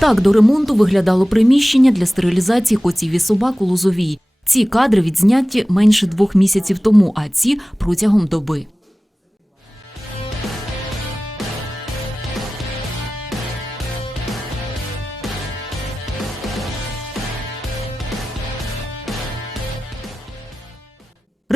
Так до ремонту виглядало приміщення для стерилізації котів і собак у Лозовій. Ці кадри відзняті менше двох місяців тому, а ці протягом доби.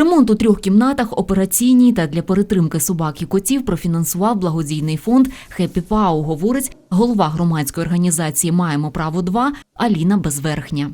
Ремонт у трьох кімнатах, операційній та для перетримки собак і котів профінансував благодійний фонд «Хеппі Пау», говорить голова громадської організації Маємо право 2 Аліна Безверхня.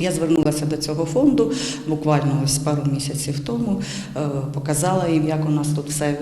Я звернулася до цього фонду буквально ось пару місяців тому, е, показала їм, як у нас тут все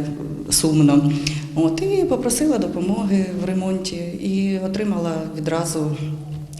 сумно. От, і попросила допомоги в ремонті і отримала відразу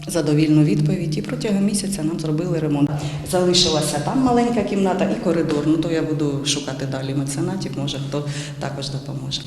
задовільну відповідь. І протягом місяця нам зробили ремонт. Залишилася там маленька кімната і коридор. Ну то я буду шукати далі меценатів, може хто також допоможе.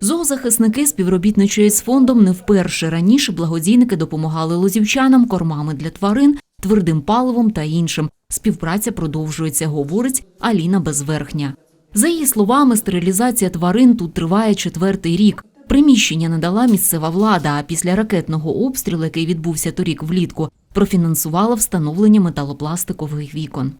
Зоозахисники співробітничають з фондом не вперше. Раніше благодійники допомагали лозівчанам кормами для тварин, твердим паливом та іншим. Співпраця продовжується, говорить Аліна Безверхня. За її словами, стерилізація тварин тут триває четвертий рік. Приміщення надала місцева влада, а після ракетного обстрілу, який відбувся торік влітку, профінансувала встановлення металопластикових вікон.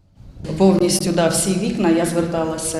Повністю да, всі вікна я зверталася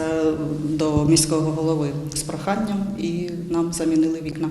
до міського голови з проханням і нам замінили вікна.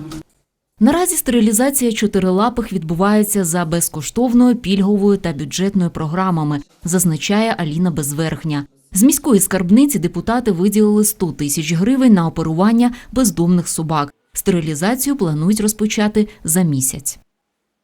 Наразі стерилізація чотирилапих відбувається за безкоштовною, пільговою та бюджетною програмами, зазначає Аліна Безверхня. З міської скарбниці депутати виділили 100 тисяч гривень на оперування бездомних собак. Стерилізацію планують розпочати за місяць.